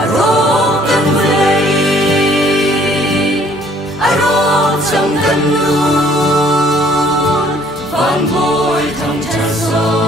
a ro kan mulai a ro trong kan nu van boy thong cha soi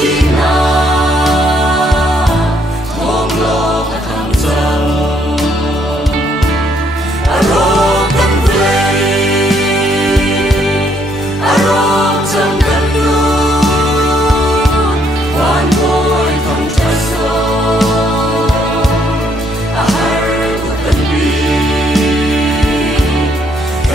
Sinai.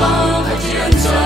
放开天奏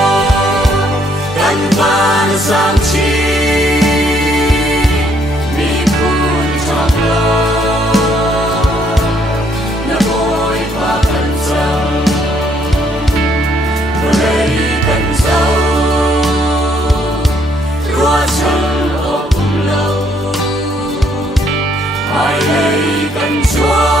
快嚟跟隨。